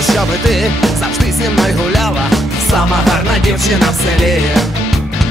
щоб ти завжди зі мною гуляла, сама гарна дівчина в селі.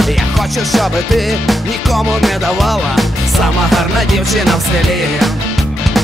Я хочу, щоб ти нікому не давала, сама гарна дівчина в селі.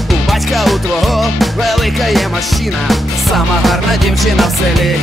У батька у твого велика є машина, сама гарна дівчина в селі.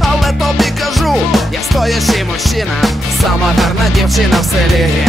Але тобі кажу, я стоячий мужчина, сама гарна дівчина в селі.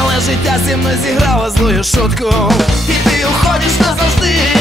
Але життя зі мною зіграло злую шутку, і ти уходиш назавжди.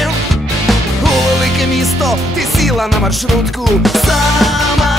Місто ти сіла на маршрутку. Сама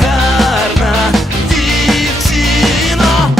гарна дівчино,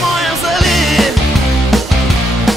моя взагалі,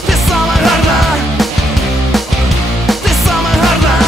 ти сама гарна, ти сама гарна.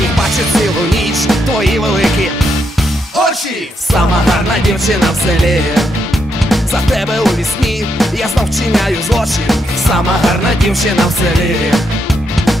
І бачу цілу ніч твої великі очі, сама гарна дівчина в селі. За тебе у вісні я знов вчиняю злочин, сама гарна дівчина в селі.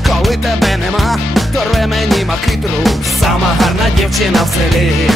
Коли тебе нема, то рве мені макитру, сама гарна дівчина в селі.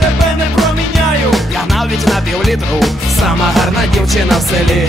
Тебе не проміняю, я навіть на півлітру, сама гарна дівчина в селі.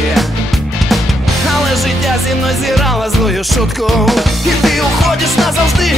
Але життя зі мною зіграло злою шутку, і ти уходиш назавжди.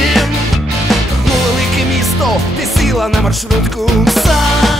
У велике місто ти сіла на маршрутку. Сама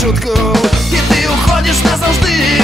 шутку І ти уходиш назавжди.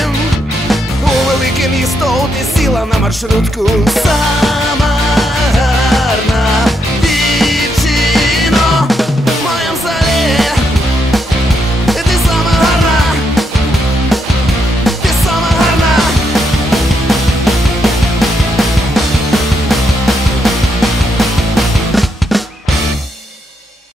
У велике місто ти сіла на маршрутку. Сама